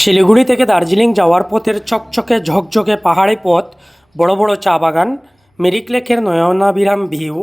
শিলিগুড়ি থেকে দার্জিলিং যাওয়ার পথের চকচকে ঝকঝকে পাহাড়ি পথ, বড় বড় চা বাগান, মেরিক লেকের নয়নাবিরাম ভিউ,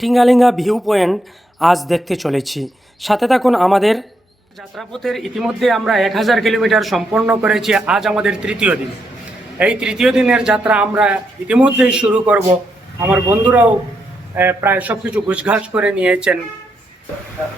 টিঙ্গালিঙ্গা ভিউ পয়েন্ট আজ দেখতে চলেছি। সাথে থাকুন আমাদের যাত্রাপথের ইতিমধ্যে আমরা এক হাজার কিলোমিটার সম্পন্ন করেছি, আজ আমাদের তৃতীয় দিন। এই তৃতীয় দিনের যাত্রা আমরা ইতিমধ্যেই শুরু করব। আমার বন্ধুরাও প্রায় সব কিছু গুছগাছ করে নিয়েছেন।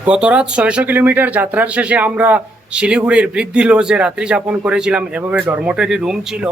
গতরাত ছয়শো কিলোমিটার যাত্রার শেষে আমরা শিলিগুড়ির বৃদ্ধি লজে রাত্রি যাপন করেছিলাম। এভাবে ডরমোটারি রুম ছিল।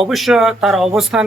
অবশ্য তার অবস্থান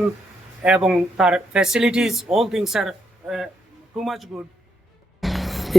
এবং তার facilities all things are too much good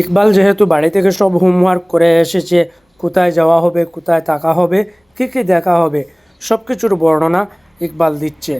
Iqbal যেহেতু বাড়ি থেকে সব হোমওয়ার্ক করে এসেছে, কোথায় যাওয়া হবে, কোথায় থাকা হবে, কী কী দেখা হবে সব কিছুর বর্ণনা ইকবাল দিচ্ছে।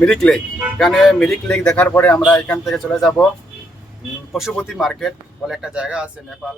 মিরিক লেক। এখানে মিরিক লেক দেখার পরে আমরা এখান থেকে চলে যাব পশুপতি মার্কেট বলে একটা জায়গা আছে, নেপাল।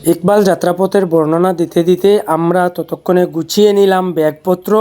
ইকবাল যাত্রাপথের বর্ণনা দিতে দিতে আমরা ততক্ষণে গুছিয়ে নিলাম ব্যাগপত্র,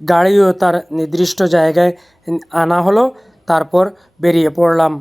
গাড়িও তার নির্দিষ্ট জায়গায় আনা হলো, তারপর বেরিয়ে পড়লাম।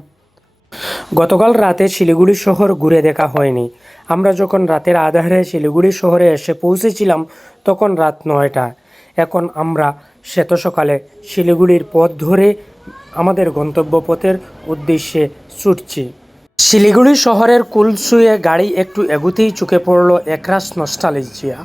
গতকাল রাতে শিলিগুড়ি শহর ঘুরে দেখা হয়নি। আমরা যখন রাতের আধারে শিলিগুড়ি শহরে এসে পৌঁছেছিলাম, তখন রাত নয়টা। এখন আমরা শ্বেত সকালে শিলিগুড়ির পথ ধরে আমাদের গন্তব্যপথের উদ্দেশ্যে ছুটছি। শিলিগুড়ি শহরের কুলসুয়ে গাড়ি একটু এগুতেই চুকে পড়ল একরাশ নস্টালিজিয়া।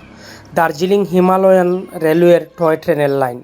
দার্জিলিং হিমালয়ান রেলওয়ের টয় ট্রেনের লাইন।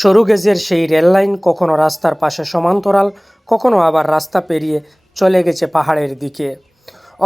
সরু গেজের সেই রেল লাইন কখনো রাস্তার পাশে সমান্তরাল, কখনো আবার রাস্তা পেরিয়ে চলে গেছে পাহাড়ের দিকে।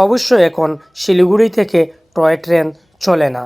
অবশ্য এখন শিলিগুড়ি থেকে টয় ট্রেন চলে না।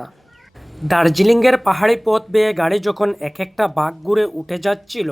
দার্জিলিংয়ের পাহাড়ি পথ বেয়ে গাড়ি যখন এক একটা বাঘ ঘুরে উঠে যাচ্ছিল,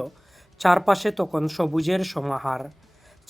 চারপাশে তখন সবুজের সমাহার।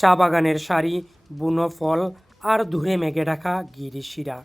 চা বাগানের সারি, বুনো ফল আর দূরে মেঘে ঢাকা গিরিশিরা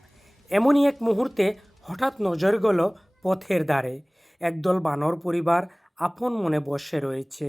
এমনই এক মুহূর্তে হঠাৎ নজর গেল পথের দ্বারে। একদল বানর পরিবার আপন মনে বসে রয়েছে।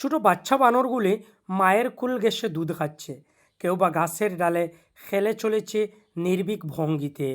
ছোট বাচ্চা বানরগুলি মায়ের কুল ঘেসে দুধ খাচ্ছে। কেউ বা গাছের ডালে খেলে চলেছে নির্ভীক ভঙ্গিতে।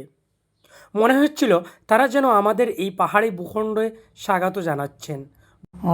মনে হচ্ছিল তারা যেন আমাদের এই পাহাড়ি ভূখণ্ডে স্বাগত জানাচ্ছেন।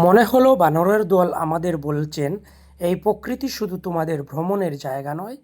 মনে হলো বানরের দল আমাদের বলছেন এই প্রকৃতি শুধু তোমাদের ভ্রমণের জায়গা নয়,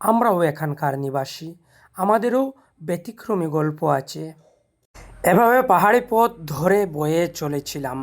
আমরাও এখানকার নিবাসী, আমাদেরও ব্যতিক্রমী গল্প আছে। এভাবে পাহাড়ি পথ ধরে বয়ে চলেছিলাম।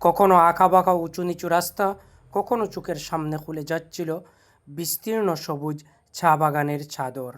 কখনো বাঁকা উঁচু নিচু রাস্তা, কখনো চোখের সামনে খুলে যাচ্ছিল বিস্তীর্ণ সবুজ চা বাগানের চাদর।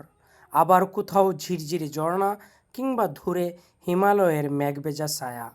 আবার কোথাও ঝিরঝিরি ঝর্ণা কিংবা ধুরে হিমালয়ের মেঘবেজা ছায়া।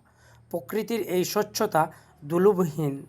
প্রকৃতির এই স্বচ্ছতা দুলুভহীন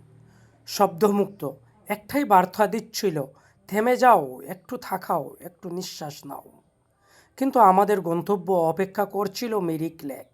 শব্দমুক্ত একটাই বার্তা দিচ্ছিল, থেমে যাও, একটু থাকাও, একটু নিঃশ্বাস নাও। কিন্তু আমাদের গন্তব্য অপেক্ষা করছিল মেরিক লেক।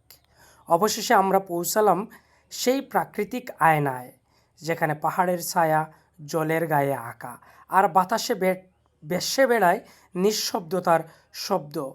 অবশেষে আমরা পৌঁছালাম সেই প্রাকৃতিক আয়নায়, যেখানে পাহাড়ের ছায়া, জলের গায়ে আঁকা আর বাতাসে বেশে বেড়ায় নিঃশব্দতার শব্দ।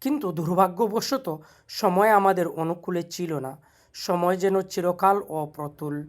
কিন্তু দুর্ভাগ্যবশত সময় আমাদের অনুকূলে ছিল না, সময় যেন চিরকাল অপ্রতুল।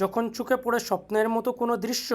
যখন চোখে পড়ে স্বপ্নের মতো কোনো দৃশ্য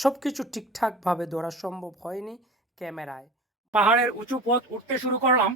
সব কিছু ঠিকঠাকভাবে ধরা সম্ভব হয়নি ক্যামেরায়। পাহাড়ের উঁচু পথ উঠতে শুরু করলাম।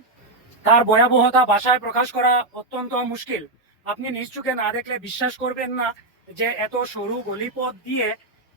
তার ভয়াবহতা ভাষায় প্রকাশ করা অত্যন্ত মুশকিল। আপনি নিজ চোখে না দেখলে বিশ্বাস করবেন না যে এত সরু গলিপথ দিয়ে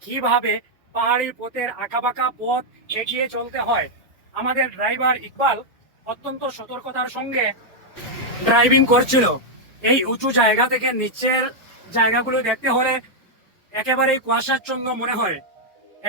কীভাবে পাহাড়ি পথের আঁকাবাঁকা পথ এগিয়ে চলতে হয়। আমাদের ড্রাইভার ইকবাল অত্যন্ত সতর্কতার সঙ্গে ড্রাইভিং করছিল। এই উঁচু জায়গা থেকে নিচের জায়গাগুলো দেখতে হলে একেবারেই কুয়াশাচ্ছন্ন মনে হয়।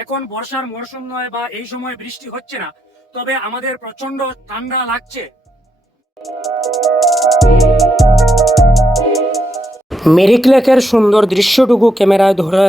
এখন বর্ষার মরশুম নয় বা এই সময় বৃষ্টি হচ্ছে না, তবে আমাদের প্রচণ্ড ঠান্ডা লাগছে। মেরিক লেকের সুন্দর দৃশ্যটুকু ক্যামেরায় ধরে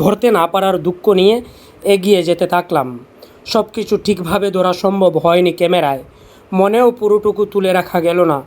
ধরতে না পারার দুঃখ নিয়ে এগিয়ে যেতে থাকলাম। সব কিছু ঠিকভাবে ধরা সম্ভব হয়নি ক্যামেরায়। মনেও পুরোটুকু তুলে রাখা গেল না।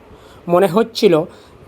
মনে হচ্ছিল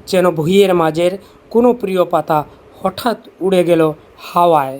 যেন ভুঁইয়ের মাঝের কোনো প্রিয় পাতা হঠাৎ উড়ে গেল হাওয়ায়।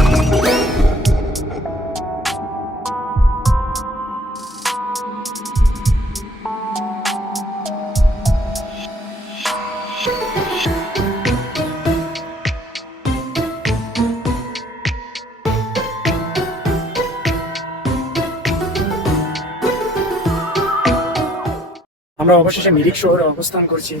আমরা অবশেষে মিরিক শহরে অবস্থান করছি।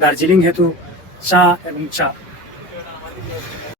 দার্জিলিং হেতু চা এবং চা।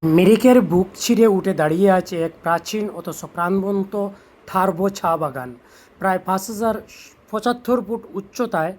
মিরিকের বুক ছিঁড়ে উঠে দাঁড়িয়ে আছে এক প্রাচীন অথচ প্রাণবন্ত থার্বো চা বাগান। প্রায় পাঁচ হাজার পঁচাত্তর ফুট উচ্চতায়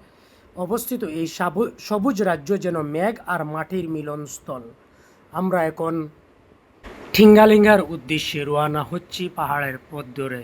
অবস্থিত এই সাবু- সবুজ রাজ্য যেন মেঘ আর মাটির মিলনস্থল। আমরা এখন ঠিঙ্গালিঙ্গার উদ্দেশ্যে রোয়ানা হচ্ছি পাহাড়ের পথ ধরে।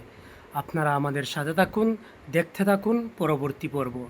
আপনারা আমাদের সাথে থাকুন, দেখতে থাকুন, পরবর্তী পর্ব।